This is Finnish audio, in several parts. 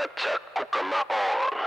Chaka cook on.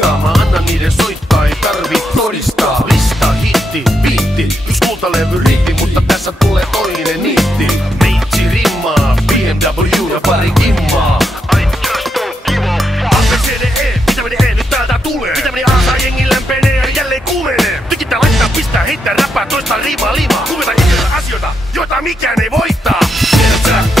niiden soittaa ei tarvi todistaa. Lista, hitti, biitti, yks kultalevy riitti Mutta tässä tulee toinen niitti. Meitsi rimmaa, BMW ja pari kimmaa I just don't give a fuck. ABCDE, e, mitä meni E? Nyt täältä tulee? Mitä meni A, jengi lämpenee ja jälleen kuumenee. Tykittää, laittaa, pistää, heittää, räppää, toista rima lima Kuvita itsellä asioita, joita mikään ei voittaa. Tiedät sä,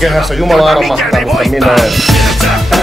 kehässä Jumala armahtaa, mutta minä en.